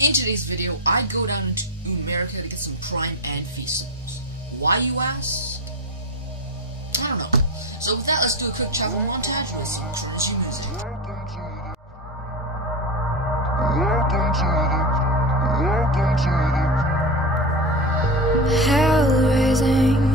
In today's video, I go down into America to get some prime and feasts. Why, you ask? I don't know. So with that, let's do a quick travel montage with some cringy music. Welcome to the, welcome to the, Hell raising,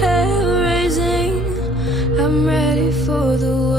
hell raising. I'm ready for the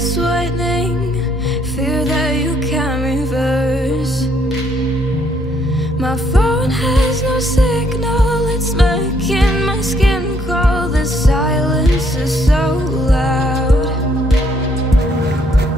Sweating, fear that you can reverse. My phone has no signal, it's making my skin crawl. The silence is so loud.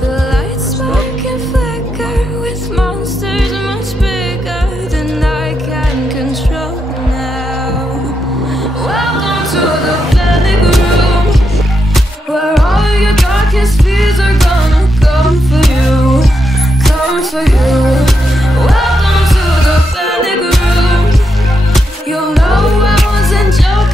The lights spark and flicker with monsters.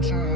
danger.